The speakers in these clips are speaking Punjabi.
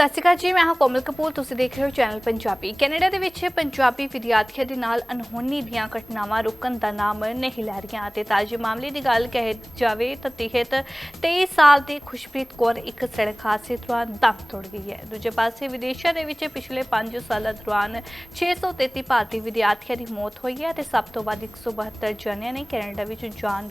ਸਤਿ ਸ਼੍ਰੀ ਅਕਾਲ ਜੀ, ਮੈਂ ਹਾਂ ਕੋਮਲ ਕਪੂਰ, ਤੁਸੀਂ ਦੇਖ ਰਹੇ ਹੋ ਚੈਨਲ ਪੰਜਾਬੀ। ਕੈਨੇਡਾ ਦੇ ਵਿੱਚ ਪੰਜਾਬੀ ਵਿਦਿਆਰਥੀਆਂ ਦੇ ਨਾਲ ਅਨਹੋਣੀ ਦੀਆਂ ਘਟਨਾਵਾਂ ਰੁਕਣ ਦਾ ਨਾਮ ਨਹੀਂ ਲੈ ਰਹੀਆਂ ਅਤੇ ਤਾਜ਼ੇ ਮਾਮਲੇ ਦੀ ਗੱਲ ਕਹਿ ਜਾਵੇ ਤਾਂ ਤਹਿਤ 23 ਸਾਲ ਦੀ ਖੁਸ਼ਪ੍ਰੀਤ ਕੌਰ ਇੱਕ ਸੜਕ ਹਾਦਸੇ ਦੌਰਾਨ ਦਮ ਤੋੜ ਗਈ ਹੈ। ਦੂਜੇ ਪਾਸੇ ਵਿਦੇਸ਼ਾਂ ਦੇ ਵਿੱਚ ਪਿਛਲੇ 5 ਸਾਲਾਂ ਦੌਰਾਨ 633 ਭਾਰਤੀ ਵਿਦਿਆਰਥੀਆਂ ਦੀ ਮੌਤ ਹੋਈ ਹੈ ਅਤੇ ਸਭ ਤੋਂ ਵੱਧ 172 ਜਣਿਆਂ ਨੇ ਕੈਨੇਡਾ ਵਿੱਚ ਜਾਨ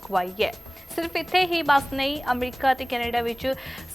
ਗਵਾਈ ਹੈ। ਸਿਰਫ ਇੱਥੇ ਹੀ ਬਸ ਨਹੀਂ, ਅਮਰੀਕਾ ਤੇ ਕੈਨੇਡਾ ਵਿੱਚ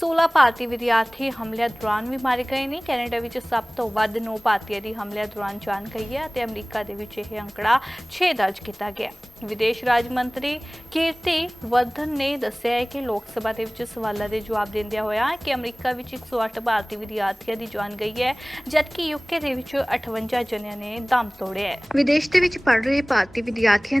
16 ਭਾਰਤੀ ਵਿਦਿਆਰਥੀ ਹਮਲਿਆਂ ਦੌਰਾਨ ਵੀ ਮਾਰੇ ਗਏ ਨੇ। ਕੈਨੇਡਾ ਵਿੱਚ ਸਭ ਤੋਂ ਵੱਧ 9 ਭਾਰਤੀਆਂ ਦੀ ਹਮਲਿਆਂ ਦੌਰਾਨ ਜਾਨ ਗਈ ਹੈ ਤੇ ਅਮਰੀਕਾ ਦੇ ਵਿੱਚ ਇਹ ਅੰਕੜਾ 6 ਦਰਜ ਕੀਤਾ ਗਿਆ ਵਿਦੇਸ਼ ਰਾਜ ਮੰਤਰੀ ਕੀਰਤੀ ਵਰਧਨ ਨੇ ਦੱਸਿਆ ਹੈ ਕਿ ਲੋਕ ਸਭਾ ਦੇ ਵਿੱਚ ਸਵਾਲਾਂ ਦੇ ਜਵਾਬ ਦਿੰਦਿਆਂ ਹੋਇਆ ਕਿ ਅਮਰੀਕਾ ਵਿੱਚ 108 ਭਾਰਤੀ ਵਿਦਿਆਰਥੀਆਂ ਦੀ ਜਾਨ ਗਈ ਹੈ, ਜਦਕਿ ਯੂਕੇ ਦੇ ਵਿੱਚ 58 ਜਣਿਆਂ ਨੇ ਦਮ ਤੋੜਿਆ ਹੈ। ਵਿਦੇਸ਼ ਦੇ ਵਿੱਚ ਪੜ ਰਹੇ ਭਾਰਤੀ ਵਿਦਿਆਰਥੀਆਂ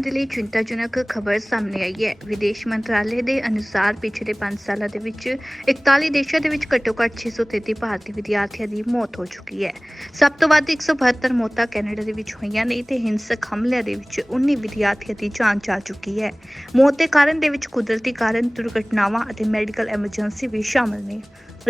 ਦੇ ਲਈ ਚਿੰਤਾਜਨਕ ਖਬਰ ਸਾਹਮਣੇ ਆਈ ਹੈ। ਵਿਦੇਸ਼ ਮੰਤਰਾਲੇ ਦੇ ਅਨੁਸਾਰ ਪਿਛਲੇ 5 ਸਾਲਾਂ ਦੇ ਵਿੱਚ 41 ਦੇਸ਼ਾਂ ਦੇ ਵਿੱਚ ਘੱਟੋ-ਘੱਟ 633 ਭਾਰਤੀ ਵਿਦਿਆਰਥੀਆਂ ਦੀ ਮੌਤ ਹੋ ਚੁੱਕੀ ਹੈ। ਸਭ ਤੋਂ ਵੱਧ 172 ਮੌਤਾਂ ਕੈਨੇਡਾ ਦੇ ਵਿੱਚ ਹੋਈਆਂ ਨੇ ਤੇ ਹਿੰਸਕ ਹਮਲਿਆਂ ਦੇ ਵਿੱਚ 19 ਵਿਦਿਆਰਥੀਆਂ ਦੀ ਜਾਨ ਜਾ ਚੁੱਕੀ ਹੈ। ਮੌਤ ਦੇ ਕਾਰਨ ਦੇ ਵਿੱਚ ਕੁਦਰਤੀ ਕਾਰਨ, ਦੁਰਘਟਨਾਵਾਂ ਅਤੇ ਮੈਡੀਕਲ ਐਮਰਜੈਂਸੀ ਵੀ ਸ਼ਾਮਲ ਨੇ।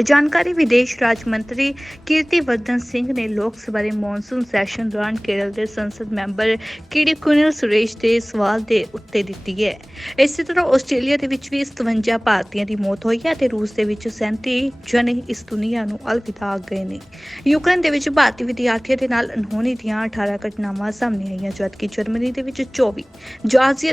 ਜਾਣਕਾਰੀ ਵਿਦੇਸ਼ ਰਾਜ ਮੰਤਰੀ ਕੀਰਤੀ ਵਰਧਨ ਸਿੰਘ ਨੇ ਲੋਕ ਸਭਾ ਦੇ ਮੌਨਸੂਨ ਸੈਸ਼ਨ ਦੌਰਾਨ ਕੇਰਲ ਦੇ ਸੰਸਦ ਮੈਂਬਰ ਕੀੜੀ ਕੁਨਿਲ ਸੁਰੇਸ਼ ਦੇ ਸਵਾਲ ਦੇ ਉੱਤੇ ਦਿੱਤੀ ਹੈ। ਇਸੇ ਤਰ੍ਹਾਂ ਆਸਟ੍ਰੇਲੀਆ ਦੇ ਵਿੱਚ ਵੀ 57 ਭਾਰਤੀਆਂ ਦੀ ਮੌਤ ਹੋਈ ਹੈ ਤੇ ਰੂਸ ਦੇ ਵਿੱਚ 37 ਜਣੇ ਇਸ ਦੁਨੀਆ ਨੂੰ ਅਲਵਿਦਾ ਗਏ ਨੇ। ਯੂਕਰੇਨ ਦੇ ਵਿੱਚ ਭਾਰਤੀ ਵਿਦਿਆਰਥੀਆਂ ਦੇ ਨਾਲ ਅਨਹੋਣੀ ਦੀਆਂ 18 ਘਟਨਾਵਾਂ ਸਾਹਮਣੇ ਆਈਆਂ, ਜਦਕਿ ਜਰਮਨੀ ਦੇ ਵਿੱਚ 24 ਜਾਰਜੀਆ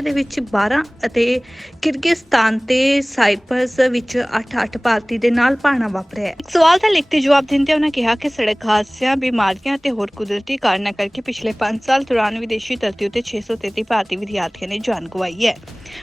ਦੇ ਵਿੱਚ 12 ਅਤੇ ਕਿਰਗਿਸਤਾਨ ਤੇ ਸਾਈਪਰਸ ਵਿੱਚ 8-8 ਭਾਰਤੀ ਦੇ ਨਾਲ ਭਾਣਾ ਵਾਪਰਿਆ ਹੈ। ਇੱਕ ਸਵਾਲ ਦਾ ਲਿਖਤੀ ਜਵਾਬ ਦਿੰਦਿਆਂ ਉਹਨਾਂ ਕਿਹਾ ਕਿ ਸੜਕ ਹਾਦਸਿਆਂ, ਬਿਮਾਰੀਆਂ ਤੇ ਹੋਰ ਕੁਦਰਤੀ ਕਾਰਨਾਂ ਕਰਕੇ ਪਿਛਲੇ 5 ਸਾਲ ਦੌਰਾਨ ਵਿਦੇਸ਼ੀ ਧਰਤੀ ਉੱਤੇ 633 ਭਾਰਤੀ ਵਿਦਿਆਰਥੀਆਂ ਨੇ ਜਾਨ ਗਵਾਈ ਹੈ।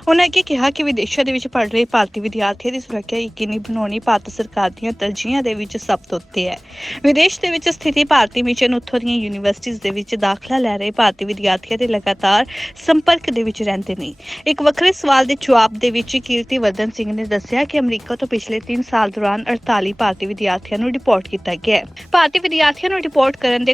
ਉਹਨਾਂ ਅੱਗੇ ਕਿਹਾ ਕਿ ਵਿਦੇਸ਼ਾਂ ਦੇ ਵਿੱਚ ਪੜ ਰਹੇ ਭਾਰਤੀ ਵਿਦਿਆਰਥੀਆਂ ਦੀ ਸੁਰੱਖਿਆ ਯਕੀਨੀ ਬਣਾਉਣੀ ਭਾਰਤ ਸਰਕਾਰ ਦੀਆਂ ਤਰਜੀਹਾਂ ਦੇ ਵਿੱਚ ਸਭ ਤੋਂ ਉੱਤੇ ਹੈ। ਵਿਦੇਸ਼ ਦੇ ਵਿੱਚ ਸਥਿਤ ਭਾਰਤੀ ਮਿਸ਼ਨ ਉੱਥੋਂ ਦੀਆਂ ਯੂਨੀਵਰਸਿਟੀਆਂ ਦੇ ਵਿੱਚ ਦਾਖਲਾ ਲੈ ਰਹੇ ਭਾਰਤੀ ਵਿਦਿਆਰਥੀਆਂ ਦੇ ਲਗਾਤਾਰ ਸੰਪਰਕ ਦੇ ਵਿੱਚ ਰਹਿੰਦੇ ਨੇ। ਇੱਕ ਵੱਖਰੇ ਸਵਾਲ ਦੇ ਜਵਾਬ ਦੇ ਵਿੱਚ ਕੀਰਤੀ ਵਰਧਨ ਸਿੰਘ ਨੇ ਦੱਸਿਆ ਕਿ ਅਮਰੀਕਾ ਤੋਂ ਪਿਛਲੇ 3 ਸਾਲ ਦੌਰਾਨ 48 ਭਾਰਤੀ ਵਿਦਿਆਰਥੀਆਂ ਨੂੰ ਰਿਪੋਰਟ ਕੀਤਾ ਗਿਆ ਹੈ। ਭਾਰਤੀ ਵਿਦਿਆਰਥੀਆਂ ਨੂੰ ਰਿਪੋਰਟ ਕਰਨ ਦੇ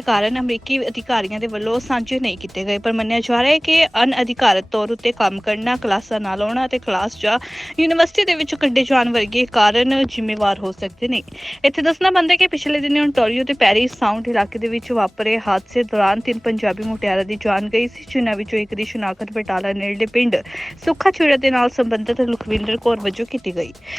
ਕਾਰਨ ਅਮਰੀਕੀ ਅਧਿਕਾਰੀਆਂ ਦੇ ਵੱਲੋਂ ਸਾਂਝੇ ਨਹੀਂ ਕੀਤੇ ਗਏ, ਪਰ ਮੰਨਿਆ ਜਾ ਰਿਹਾ ਹੈ ਕਿ ਅਨਅਧਿਕਾਰਤ ਤੌਰ ਉੱਤੇ ਕੰਮ ਕਰਨਾ, ਕਲਾਸਾਂ ਨਾ ਲਾਉਣਾ ਅਤੇ ਕਲਾਸ ਜਾਂ ਯੂਨੀਵਰਸਿਟੀ ਦੇ ਵਿੱਚ ਕੱਢੇ ਜਾਣ ਵਰਗੇ ਕਾਰਨ ਜ਼ਿੰਮੇਵਾਰ ਹੋ ਸਕਦੇ ਨੇ। ਇੱਥੇ ਦੱਸਣਾ ਬਣਦਾ ਕਿ ਪਿਛਲੇ ਦਿਨ ontario ਤੇ ਪੈਰਿਸ ਸਾਊਂਡ ਇਲਾਕੇ ਦੇ ਵਿੱਚ ਵਾਪਰੇ ਹਾਦਸੇ ਦੌਰਾਨ ਤਿੰਨ ਪੰਜਾਬੀ ਮੁਟਿਆਰਾਂ ਦੀ ਜਾਨ ਗਈ ਸੀ, ਜਿਨ੍ਹਾਂ ਵਿੱਚੋਂ ਇੱਕ ਦੀ ਸ਼ਨਾਖਤ ਬਟਾਲਾ ਨੇੜਲੇ ਪਿੰਡ ਸੁੱਖਾ ਛੁੜਾ ਦੇ ਨਾਲ ਸੰਬੰਧਿਤ ਲਖਵਿੰਦਰ ਕੌਰ ਵਜੋਂ ਕੀਤੀ ਗਈ।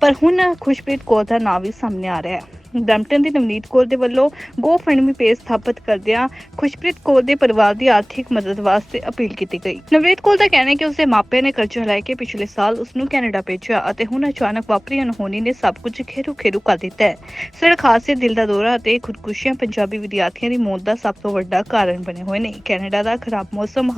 ਪਰ ਹੁਣ ਖੁਸ਼ਪ੍ਰੀਤ ਕੌਰ ਦਾ ਨਾਂ ਵੀ ਸਾਹਮਣੇ ਆ ਰਿਹਾ ਹੈ। ਬਰੈਂਪਟਨ ਦੀ ਨਵਨੀਤ ਕੌਰ ਦੇ ਵੱਲੋਂ ਗੋ ਫੰਡਮੀ ਪੇਜ ਸਥਾਪਿਤ ਕਰਦਿਆਂ ਖੁਸ਼ਪ੍ਰੀਤ ਕੌਰ ਦੇ ਪਰਿਵਾਰ ਦੀ ਆਰਥਿਕ ਮਦਦ ਵਾਸਤੇ ਅਪੀਲ ਕੀਤੀ ਗਈ। ਨਵਨੀਤ ਕੌਰ ਦਾ ਕਹਿਣਾ ਹੈ ਕਿ ਉਸਦੇ ਮਾਪਿਆਂ ਨੇ ਕਰਜ਼ਾ ਲੈ ਕੇ ਪਿਛਲੇ ਸਾਲ ਉਸ ਨੂੰ ਕੈਨੇਡਾ ਭੇਜਿਆ ਅਤੇ ਹੁਣ ਅਚਾਨਕ ਵਾਪਰੀ ਅਨਹੋਣੀ ਨੇ ਸਭ ਕੁਝ ਖੇਰੂ ਖੇਰੂ ਕਰ ਦਿੱਤਾ ਹੈ। ਸੜਕ ਹਾਦਸੇ, ਦਿਲ ਦਾ ਦੌਰਾ ਅਤੇ ਖੁਦਕੁਸ਼ੀਆਂ ਪੰਜਾਬੀ ਵਿਦਿਆਰਥੀਆਂ ਦੀ ਮੌਤ ਦਾ ਸਭ ਤੋਂ ਵੱਡਾ ਕਾਰਨ ਬਣੇ ਹੋਏ ਨੇ। ਕੈਨੇਡਾ ਦਾ ਖਰਾਬ ਮੌਸਮ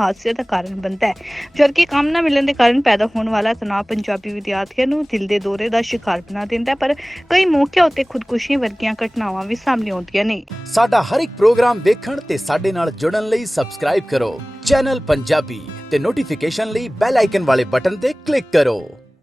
ਹਾਦਸੇ ਦਾ ਕਾਰਨ ਬਣਦਾ ਹੈ, ਜਦਕਿ ਕੰਮ ਨਾ ਮਿਲਣ ਦੇ ਕਾਰਨ ਪੈਦਾ ਹੋਣ ਵਾਲਾ ਤਣਾਅ ਪੰਜਾਬੀ ਵਿਦਿਆਰਥੀਆਂ ਨੂੰ ਦਿਲ ਦੇ ਦੌਰੇ ਦਾ ਸ਼ਿਕਾਰ ਬਣਾ ਦਿੰਦਾ ਹੈ। ਪਰ ਕਈ ਮੌਕਿਆਂ ਉੱਤੇ ਖੁਦਕੁਸ਼ੀਆਂ ਵਰਗੀਆਂ ਘਟਨਾਵਾਂ ਵੀ ਸਾਹਮਣੇ ਆਉਂਦੀਆਂ ਨੇ। ਸਾਡਾ ਹਰ ਇੱਕ ਪ੍ਰੋਗਰਾਮ ਦੇਖਣ ਤੇ ਸਾਡੇ ਨਾਲ ਜੁੜਨ ਲਈ ਸਬਸਕ੍ਰਾਈਬ ਕਰੋ। ਚੈਨਲ ਪੰਜਾਬੀ ਤੇ ਨੋਟੀਫਿਕੇਸ਼ਨ ਲਈ ਬੈਲ ਆਈਕਨ ਵਾਲੇ ਬਟਨ ਤੇ ਕਲਿੱਕ ਕਰੋ।